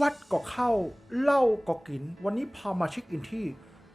วัดก็เข้าเหล้าก็กิน วันนี้พามาเช็คอินที่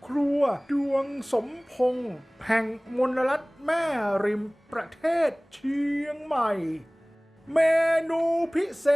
ครัวดวงสมพงษ์แห่งมลรัฐแม่ริมประเทศเชียงใหม่ เมนูพิเศ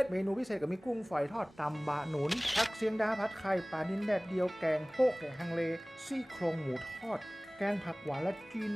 ษ เมนูพิเศษก็มีกุ้งฝอยทอดตำบะหนุนผักเสียงดาผัดไข่ปลานินแดดเดียวแกงโฮกแกงฮังเล ซี่โครงหมูทอด แกงผักหวานและกิน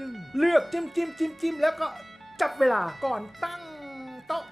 นึ่งเลือกจิ้มจิ้มจิ้มจิ้มแล้วก็จับเวลาก่อนตั้งโต๊ะ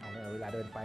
เอาเอาเวลาเดินไป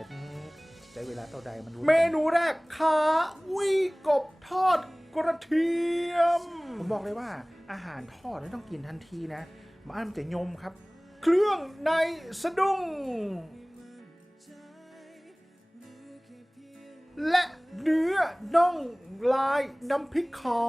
ใช้เวลาเท่าใดมันรู้เมนูแรกขาวิกบทอดกระเทียม ผมบอกเลยว่าอาหารทอดนี่ต้องกินทันทีนะมันมันจะยมครับ เครื่องในสะดุ้งและเนื้อน่องลายน้ำพริกคอ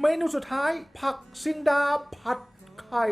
เมนูสุดท้ายผักซินดาผัดไข่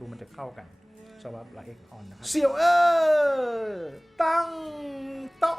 ดูมันจะเข้ากัน สำหรับลาเอ็กออนนะครับเสี่ยวเออตั้งโต๊ะ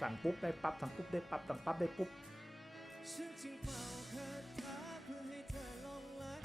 สั่งปุ๊บได้ปั๊บสั่งปุ๊บได้ปั๊บสั่งปั๊บได้ปุ๊บ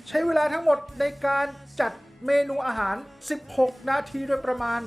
ใช้เวลาทั้งหมดในการจัดเมนูอาหาร 16 นาทีโดยประมาณ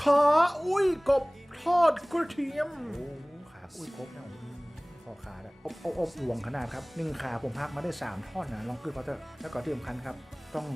ขาอุ้ยกบทอดกระเทียมโอ้ขาอุ้ยครบแล้วพ อขาแล้วอบอบอบหลวงขนาดครับหนึ่งขาผมพักมาได้ 3ท่อนนะลองขึ้นพอเตอร์แล้วก็ที่สำคัญครับ ต้อง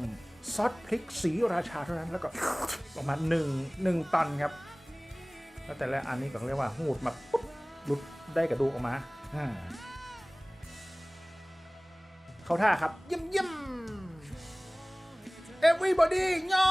ซอสพริกสีราชาเท่านั้นแล้วก็ประมาหนึ่งหนึ่งตันครับ แล้วแต่ละอันนี้ก็เรียกว่าหูดมาปุ๊บหลุดได้กระดูกออกมาอ่าเขาท่าครับเยี่ยมเยี่ยม everybody งอ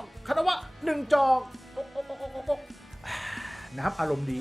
กคณะวะหนึ่งจอกโอ๊ะโอ๊ะโอ๊ะโอ๊ะโอ๊ะอ่าน้ำอารมณ์ดี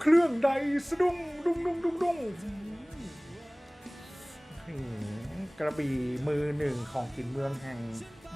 เครื่องใดสะดุ้ง งดุ้งดุ้งดุ้งกระบี่มือหนึ่งของกินเมืองแห่ง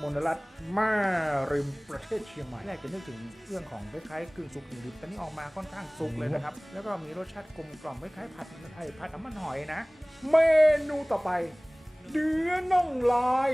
มณรัฐมาริมประเทศเชียงใหม่แรกจะนึกถึงเรื่องของคล้ายๆกึ่งสุกกึ่งดิบแต่นี่ออกมาค่อนข้างสุกเลยนะครับ แล้วก็มีรสชาติกลมกล่อมคล้ายๆผัดไอ้ผัดน้ำมันหอยนะ เมนูต่อไปเนื้อน่องลาย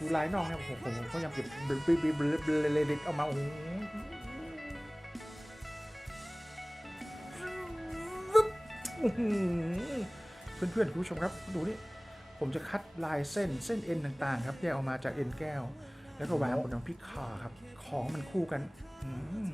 ดูลายน่อกเนี่ยผมผมผมก็ยังเก็บบิบบิบบิบบิบบิบออกมาโอ้ เพื่อนๆคุณผู้ชมครับดูนี่ผมจะคัดลายเส้นเส้นเอ็นต่างๆ ครับแยกออกมาจากเอ็นแก้ว แล้วก็วางบนน้ำพริกข่าครับ ของมันคู่กันอืม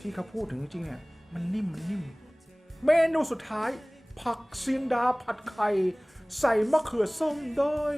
ที่เขาพูดถึงจริงๆเนี่ยมันนิ่มมันนิ่ม เมนูสุดท้าย ผักเซียงดาผัดไข่ ใส่มะเขือส้มด้วย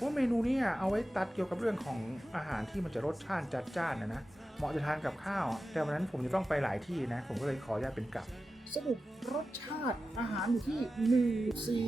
อืมว่าเมนูนี้เอาไว้ตัดเกี่ยวกับเรื่องของอาหารที่มันจะรสชาติจัดจ้านนะนะเหมาะจะทานกับข้าว แต่วันนั้นผมจะต้องไปหลายที่นะ ผมก็เลยขออนุญาตเป็นกลับ สรุปรสชาติอาหารอยู่ที่หนึ่งสี่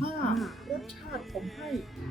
ห้ารสชาติผมให้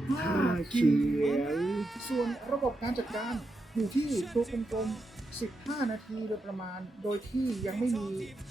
ห้าเขียงส่วนระบบการจัดการอยู่ที่ตัวกลมๆ15 นาทีโดยประมาณ โดยที่ยังไม่มี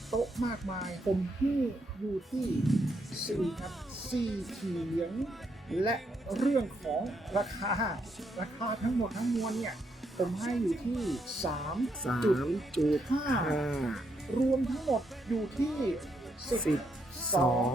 โต๊ะมากมาย ผมให้อยู่ที่ 4 ครับ4เขียง และเรื่องของราคา ราคาทั้งหมดทั้งมวลเนี่ย ผมให้อยู่ที่3สามจุดจุดห้าห้ารวมทั้งหมดอยู่ที่สิบสอง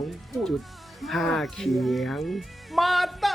จุดห้าเขียง มาตะ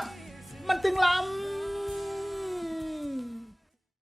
มันจึงลำ